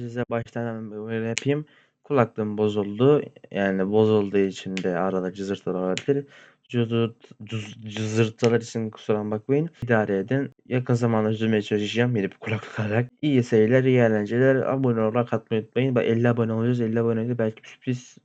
Size baştan böyle yapayım. Kulaklığım bozuldu. Yani bozulduğu için de arada cızırtılar olabilir. Cızırt, cız, cızırtılar için kusura bakmayın. İdare edin. Yakın zamanda çözmeye çalışacağım yeni bir kulaklık alarak. İyi seyirler, iyi eğlenceler. Abone olarak atmayı unutmayın. Bak 50 abone oluyoruz. 50 abone olunca belki bir sürpriz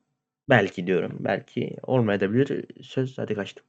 belki diyorum. Belki olmayabilir. Söz hadi kaçtım.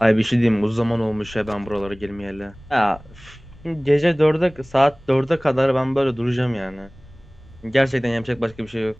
Ay bir şey diyeyim? Uzun zaman olmuş ya ben buralara girmeyeli. Ya üf, gece 4'e saat 4'e kadar ben böyle duracağım yani. Gerçekten yapacak başka bir şey yok.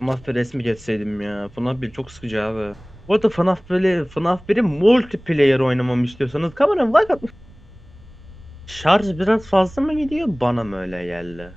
FNAF 1 resmi geçseydim ya. FNAF 1 çok sıkıcı abi. Bu arada FNAF 1'i FNAF 1'i multiplayer oynamamı istiyorsanız kamera like atmış. Şarj biraz fazla mı gidiyor? Bana mı öyle geldi?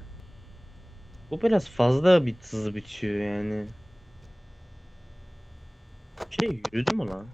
Bu biraz fazla bit hızlı bitiyor yani. Şey yürüdü mü lan?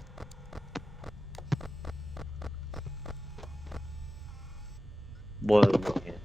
Boy boy.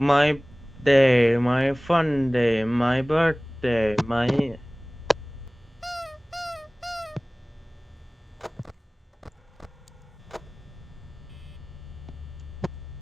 My day, my fun day, my birthday, my...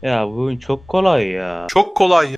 Ya bu oyun çok kolay ya. Çok kolay ya.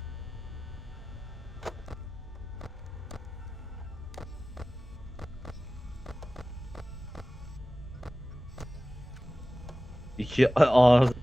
İki ağız.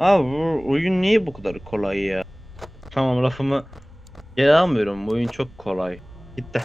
Abi bu oyun niye bu kadar kolay ya? Tamam lafımı geri almıyorum. Bu oyun çok kolay. Gitti.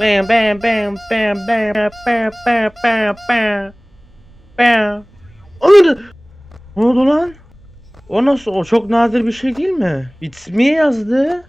Bam bam bam bam bam bam bam bam bam bam. Ananı! Ne oldu lan? O nasıl? O çok nadir bir şey değil mi? It's me yazdı.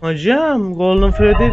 Hocam Golden Freddy.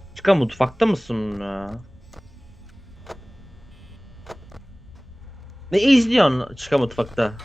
Çıkan mutfakta mısın ya? Ne izliyorsun çıka mutfakta?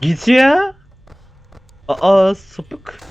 Git ya. Aa sapık.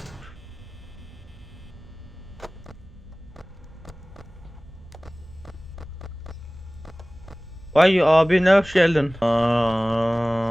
Vay abi ne hoş geldin. Aa.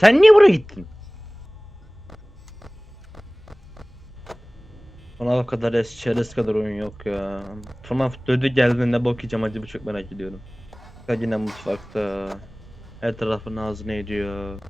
Sen niye buraya gittin? Bana o kadar es çerez kadar oyun yok ya. FNAF dödü geldiğinde bok yiyeceğim acaba çok merak ediyorum. Yine mutfakta. Her tarafın ağzını ediyor.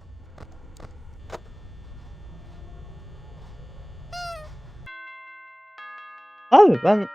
Abi ben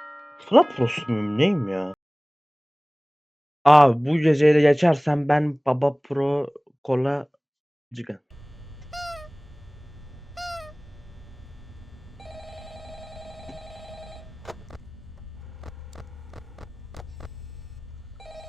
FNAF Pro'su muyum neyim ya? Abi bu geceyle geçersem ben Baba Pro Kola Cigan.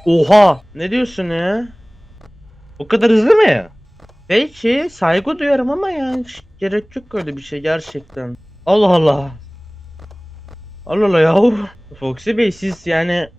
Oha! Ne diyorsun ya? Bu kadar hızlı mı ya? Peki saygı duyarım ama yani hiç gerek yok öyle bir şey gerçekten. Allah Allah. Allah Allah yahu. Foxy Bey siz yani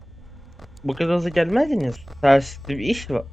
bu kadar hızlı gelmezdiniz. Tersli bir iş va-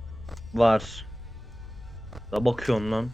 var. Da bakıyorsun lan.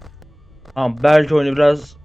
Tamam belki oyunu biraz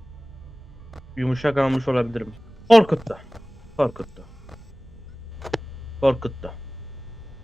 yumuşak almış olabilirim. Korkuttu. Korkuttu. Korkuttu.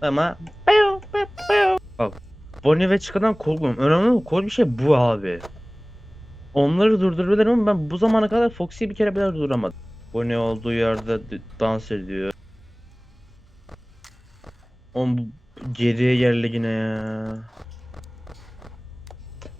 Ama Bak Bonnie ve çıkadan korkmuyorum. Önemli olan kol bir şey bu abi. Onları durdurabilirim ama ben bu zamana kadar Foxy'yi bir kere bile durduramadım. Bonnie olduğu yerde dans ediyor. On geriye geldi yine ya.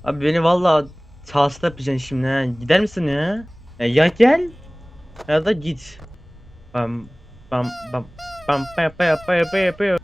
Abi beni valla hasta yapacaksın şimdi ha. Gider misin ya? Ya, ya gel ya da git. Bam bam bam bam bam bam bam bam bam.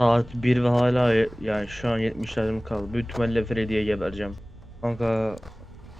Saat 1 ve hala yani şu an 70'lerim kaldı. Büyük ihtimalle Freddy'ye gebereceğim. Kanka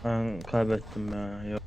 ben kaybettim ya. Yok.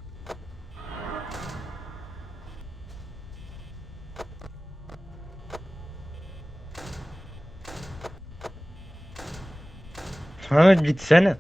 Ha gitsene.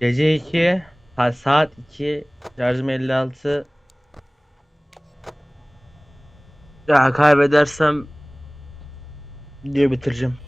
Gece 2 ha, saat 2 şarjım 56 Ya kaybedersem diye bitireceğim.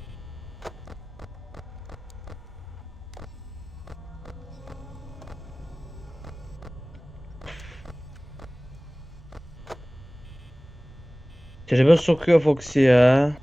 Tribe sokuyor Foxy ya.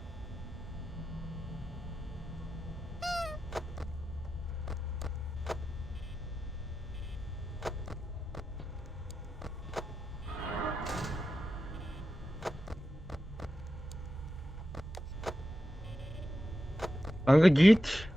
Kanka git.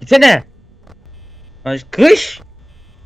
Gitsene. Ay, Kış.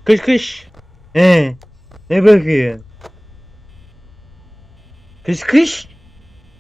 Kış kış. He. Ne bakıyorsun? Kış kış.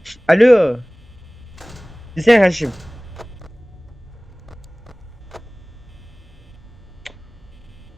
Şşt, Alo. Gitsene kardeşim.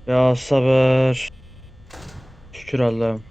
Ya sabır. Şükür Allah'ım.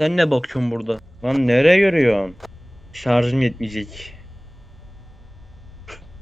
Sen ne bakıyorsun burada? Lan nereye görüyorsun? Şarjım yetmeyecek.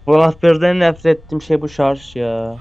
Bu anahtardan nefret ettiğim şey bu şarj ya.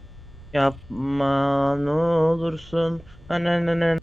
Yapma ne olursun. Ananana.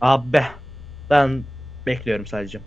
Abi ben bekliyorum sadece.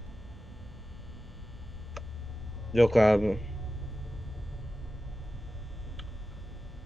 Yok abi.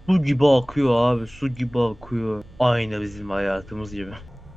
Su gibi akıyor abi, su gibi akıyor. Aynı bizim hayatımız gibi.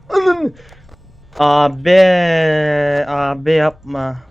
Anam. Abi, abi yapma.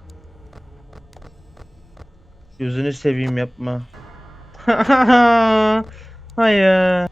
Gözünü seveyim yapma. Hayır.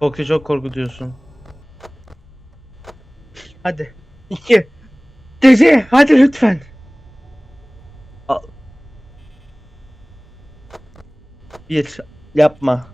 Foxy çok korkutuyorsun. Hadi. İki. Gece hadi lütfen. Al. Bir. Yapma.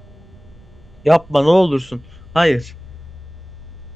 Yapma ne olursun. Hayır.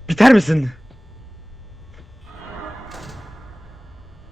Biter misin?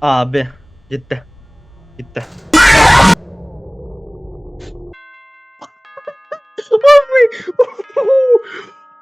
Abi. Gitti. Gitti.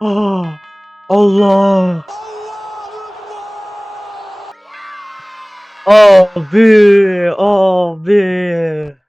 Ah, Allah. Abi, abi.